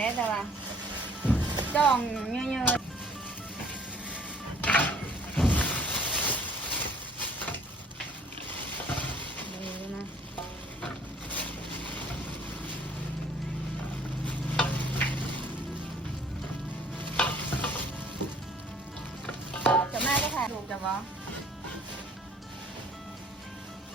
แน่แต่ว่าจ้องเยอะๆ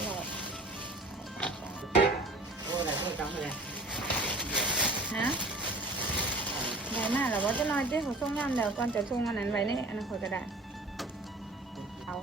ดู มากแล้วว่าจะนอนเจ้าของส่งงานแล้วก่อนจะส่งอันนั้นไว้ในอนาคตก็ได้เอา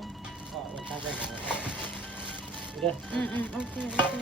ก็ยังใช้ได้เด้ออืมอืมโอเคโอเค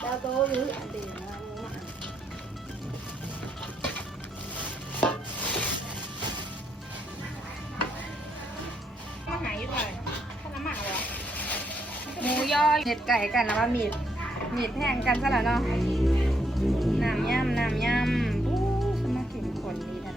เจ้าโตหรืออันเดียวนะมามาหาอยู่เลยข้าวน้ำหมักเหรอหมูย่อยเห็ดไก่กันแล้วว่ามีดมีดแทงกันซะแล้วเนาะ น้ำย่ำน้ำย่ำอู้สมาธินคนดีนะ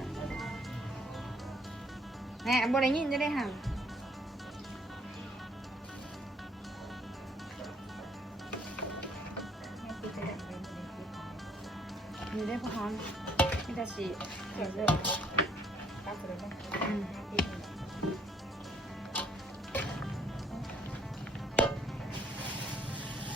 แหมบริยินจะได้ห่างมีได้พร้อมมีแต่สีเดี๋ยวเลิกอืม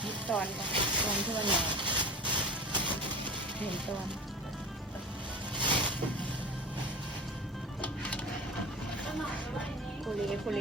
นิดตอนก่อนตอนที่วันไหน เห็นตอนคุเรคุเร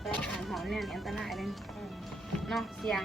ไปอาหารหอมเนี่ยอันตรายเลยเนาะเสียง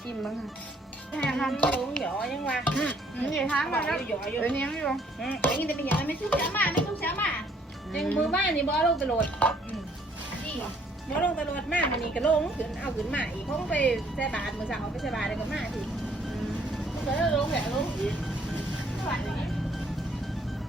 ชิมบ้างค่ะแม่ทำลงหยอยังวะนี่ทางมาแล้วหยออยู่เดี๋ยวนี้ไม่ลงไอ้นี่จะเป็นอย่างไรไม่ชุบเสียมาไม่ชุบเสียมาจึงมือบ้านนี่บ่ลงตลอดนี่บ่ลงตลอดมากอันนี้ก็ลงขึ้นเอาขึ้นมาอีกเขาไปใส่บาทมือสาวไปใส่บาทแล้วก็มา ทีมันก็ลงแหละลงอีก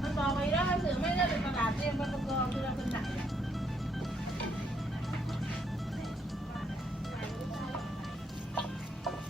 มันบอกไปแล้วสื่อไม่ได้เป็นประกาศเรียนประกอบคือเราเป็นไหน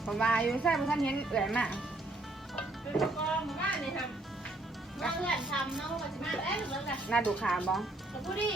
ผมว่าอยู่ใช่พวกท่านเห็นเอื่อยมากเป็นประกอบบ้านนี่ทำน้องเพื่อนทำน้องปัจจุบันเอ๊ะแล้วกันน่าดูขาบ้องกับผู้ที่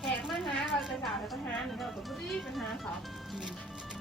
แขกมาหาเราจะสาวแล้วก็หาหนูกับผู้ที่ปัญหาเขา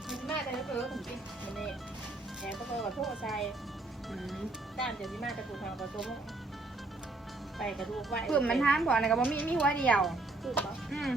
มันมาแต่เจอผมกินมันนี่ แขกก็เจอกับพวกใจอืมด้านเดี๋ยวที่มาจะถูกทางประตูไปกระดูกไว้กลุ่มมันท้ามบอกนะก็บอกมีมีหัวเดียวคือเขาอืม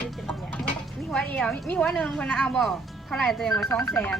ที่จะเป็นอย่างมีหัวเดียว มีหัวหนึ่งคนนะเอาบอกเท่าไหร่ตัวเองมาสองแสน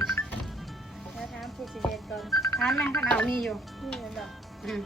ถ้าถามผู้สิเดนก่อนถามแม่ขันเอามีอยู่นี่มันบอกอืม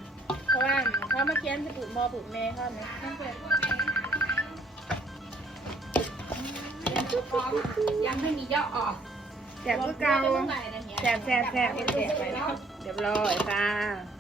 เพราะว่าเขามาเขียนจะปลูกบอปลูกแม่เขานะนั่นเป็นยังไม่มีย่อออก แสบก็เกาแสบแสบแสบแสบไปเรียบร้อยค่ะ